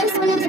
just wanna